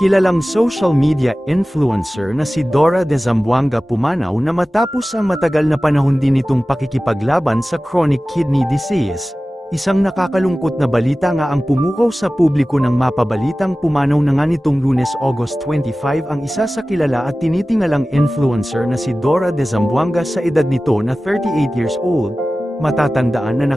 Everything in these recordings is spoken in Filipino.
Kilalang social media influencer na si Dora de Zamboanga pumanaw na matapos ang matagal na panahon din itong pakikipaglaban sa chronic kidney disease. Isang nakakalungkot na balita nga ang pumukaw sa publiko ng mapabalitang pumanaw na nga nitong lunes August 25 ang isa sa kilala at tinitingalang influencer na si Dora de Zamboanga sa edad nito na 38 years old. Matatandaan na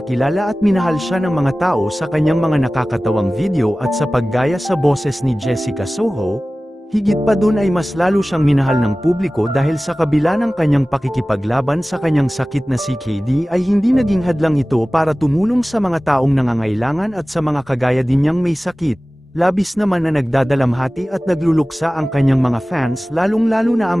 nakilala at minahal siya ng mga tao sa kanyang mga nakakatawang video at sa paggaya sa boses ni Jessica Soho, higit pa dun ay mas lalo siyang minahal ng publiko dahil sa kabila ng kanyang pakikipaglaban sa kanyang sakit na CKD ay hindi naging hadlang ito para tumulong sa mga taong nangangailangan at sa mga kagaya din niyang may sakit. Labis naman na nagdadalamhati at nagluluksa ang kanyang mga fans lalong-lalo na ang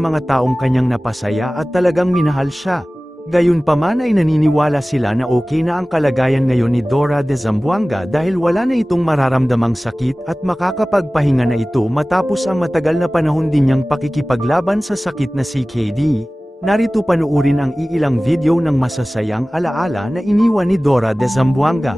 mga taong kanyang napasaya at talagang minahal siya. Gayunpaman ay naniniwala sila na okay na ang kalagayan ngayon ni Dora de Zamboanga dahil wala na itong mararamdamang sakit at makakapagpahinga na ito matapos ang matagal na panahon din niyang pakikipaglaban sa sakit na CKD. Narito panuurin ang iilang video ng masasayang alaala na iniwan ni Dora de Zamboanga.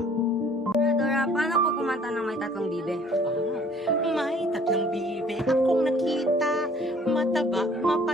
Dora, paano po kumanta ng may tatlong bibe? May tatlong bibe akong nakita Mataba, mapayat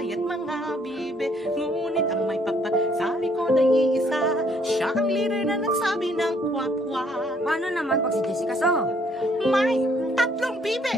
Siya ang leader na nagsabi ng kwak-kwak Paano naman pag si Jessica Soho? May tatlong bibe.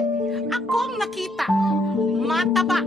Akong nakita. Mataba,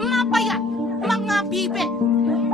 mapayat mga bibe.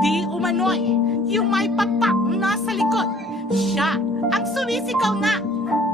Di umano'y yung may pakpak nasa likod. Siya ang sumisigaw na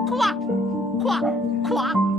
Kwak, kwak, kwak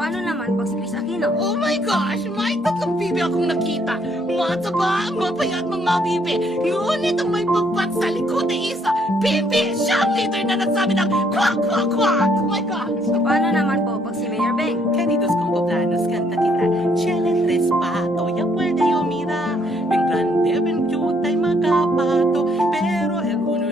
Paano naman pag si Chris Aquino? Oh my gosh! May tatlong bibi akong nakita. Mataba, mapayat mga bibi. Ngunit ang may pagpat sa likod ay isa. Bibi! Siya ang leader na nagsabi ng kwak, kwak, kwak! Oh my gosh! Paano naman po pag si Mayor Beng? Queridos compoblanos, canta kita. Chile tres pato, ya puede yo mira. Ben grande, ben cute ay magapato. Pero el uno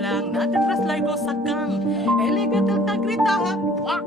lang natin tras largo sa gang. Elegante ang tagrita. Kwak!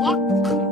Kwak!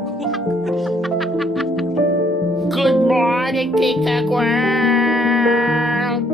Morning, TikTok world!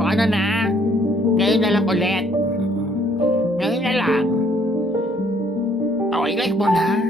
O ano na? Ngayon na lang ulit. Ngayon na lang. O, i-like mo na.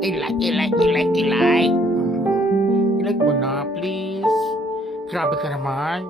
I-like, i-like, i-like, i-like. I-like mo na, please. Grabe ka naman.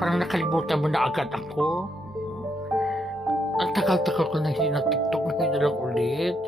Parang nakalimutan mo na agad ako. Ang tagal-tagal ko na hindi nag-tiktok na lang ulit.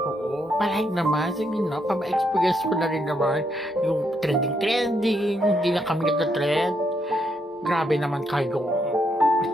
Oo, palike naman. Sige na, pa-experience ko na rin naman yung trending-trending. Hindi na kami nagka-trend. Grabe naman kayo.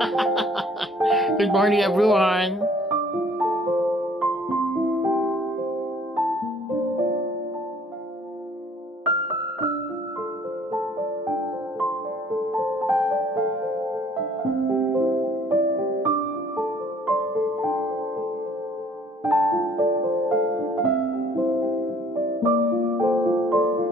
Good morning, everyone.